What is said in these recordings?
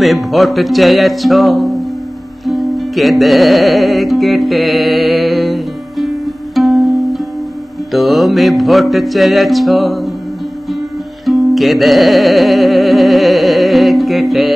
তুমি ভোট চেয়েছ। কেঁদে কেটে। তুমি ভোট চেয়েছ। কেঁদে কেটে।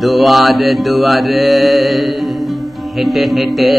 দুয়ারে দুয়ারে হেঁটে হেঁটে।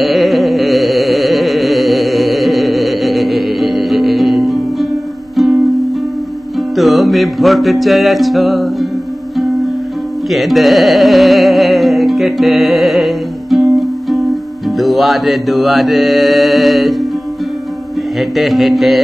তুমি ভোট চেয়েছ। কেঁদে কেটে দুয়ারে দুয়ারে হেঁটে হেঁটে।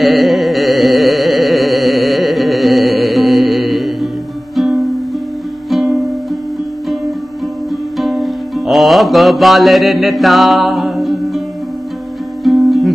অগবালের নেতা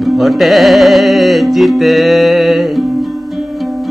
ভোটে জিতে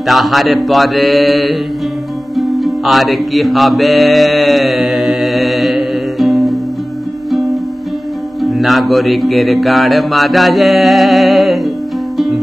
তাহার পরে আর কি হবে? নাগরিকের গাড় মারা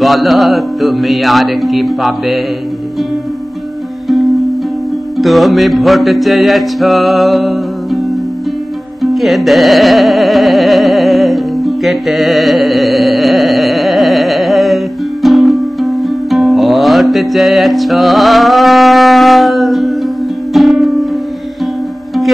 বলো তুমি আর কি পাবে? তুমি ভোট চেয়েছ, কেদে কেটে। ভোট চেয়েছ।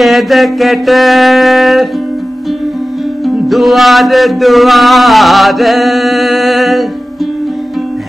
কেদে কেটে দুয়ারে দুয়ারে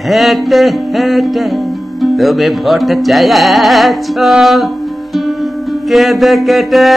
হেঁটে হেঁটে তুমি ভোট চেয়েছ কেঁদে কেটে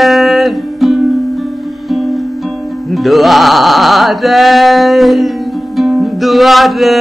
দুয়ারে দুয়ারে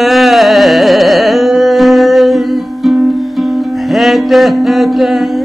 হেঁটে হেঁটে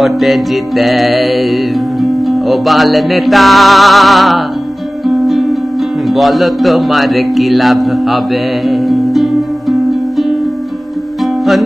ভোটে জিতে ও বাল নেতা বলো তোমার কি লাভ হবে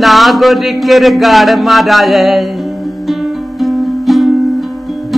নাগরিকের গাড় মারায়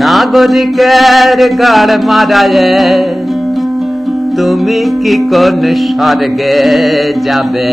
নাগরিকের গাড় মারায় তুমি কি কোন স্বর্গে যাবে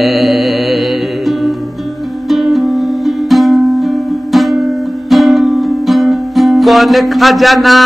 কোন খাজানা।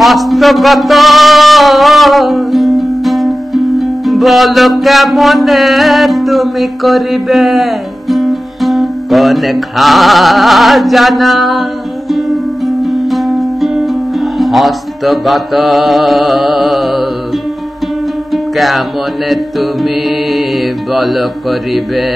হস্তগত। বল কেমনে তুমি করিবে? কোন খাজানা। হস্তগত। কেমনে তুমি বল করিবে?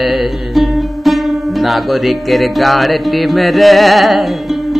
নাগরিকের গাড়িটি মেরে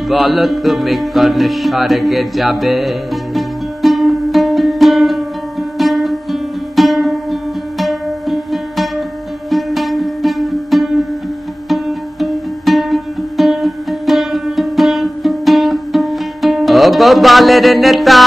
বলো তুমি কোন স্বর্গে যাবে? বালের নেতা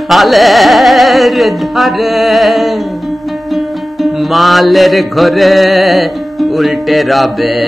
খালের ধারে মালের ঘরে উল্টে রবে।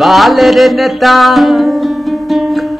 বালের নেতা,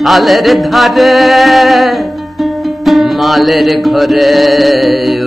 খালের ধারে, মালের ঘরে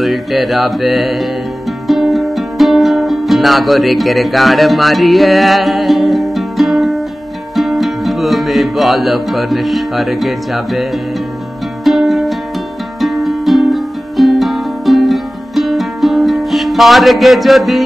উল্টে রবে। নাগরিকের গাড় মারিয়ে তুমি বল কোন স্বর্গে যাবে। স্বর্গে যদি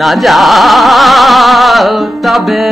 না যাও তবে,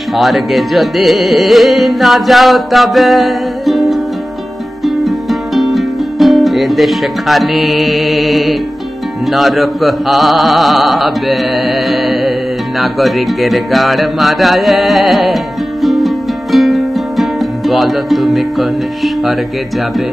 স্বর্গে যদি না যাও তবে, এ দেশ খানি নরক হবে। নাগরিকের গাড় মারায় বলো তুমি কোন স্বর্গে যাবে?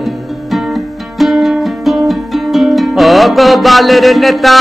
ও গো বালের নেতা,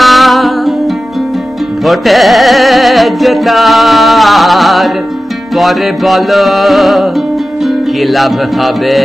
ভোটে জেতার পরে বলো কি লাভ হবে?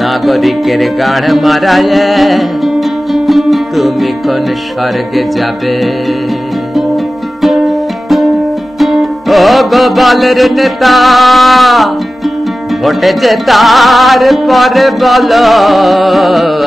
নাগরিকের গাড় মারায় তুমি কোন স্বর্গে যাবে? ও গোপালের নেতা ঘটেছে তার পরে বলো,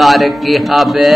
আর কি হবে?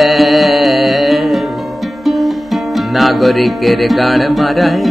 নাগরিকের গান মারায়,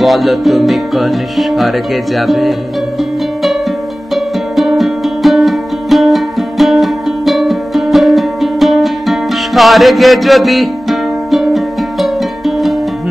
বলো তুমি কোন স্বর্গে যাবে? স্বর্গে যদি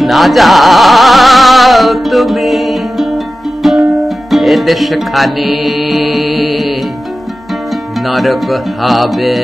না যাও তুমি এদেশ খানি নরক হবে।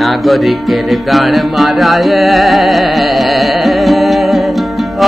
নাগরিকের গান মারায়।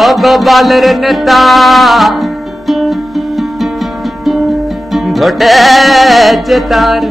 ও গোপালের নেতা ঘটেছে তার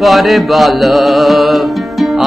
পরে বলো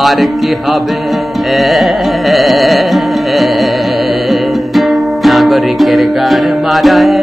আর কি হবে? নাগরিকের গান মারায়।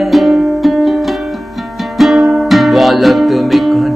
বলো তুমি কোন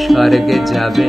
স্বর্গে যাবে?